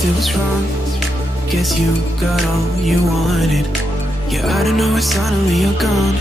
did was wrong. Guess you got all you wanted. Yeah, I don't know why suddenly you're gone.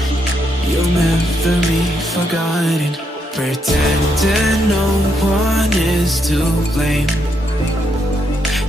You'll never be forgotten. Pretending no one is to blame.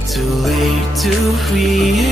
Too late to reignite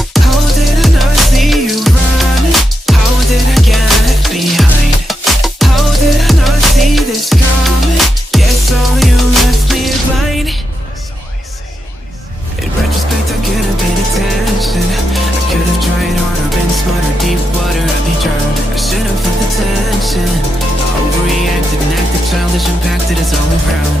attention. I could have tried harder, been smarter, deep water, I'd be drowned. I should have felt the tension. I overreacted and acted childish, impacted it's all around.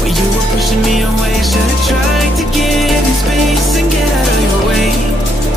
When you were pushing me away, should have tried to give you space and get out of your way.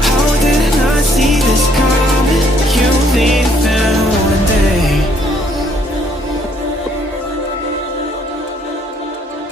How did I not see this coming? You leaving one day.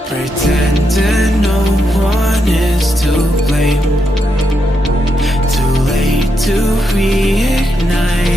Pretending no one is to blame. To reignite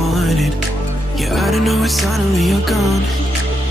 wanted. Yeah, I don't know why suddenly you're gone.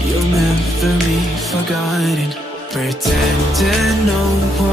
You'll never be forgotten. Pretending no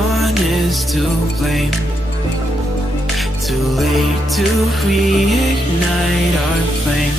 one is to blame. Too late to reignite our flame.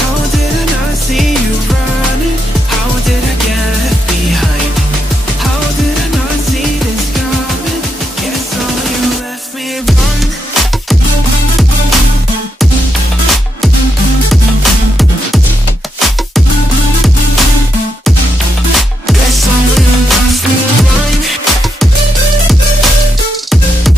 How did I see you running?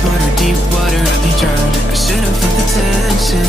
smarter, deep water, I'd be drowned. I should've felt the tension.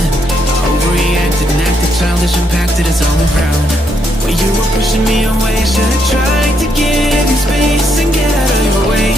Overreacted and acted childish, impacted, it's all around. When you were pushing me away, should've tried to give you space and get out of your way?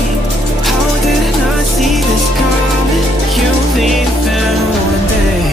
How did I not see this coming? You leave them one day.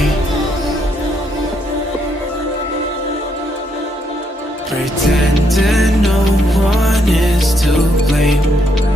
Pretending no one is to blame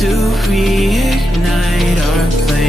to reignite our flame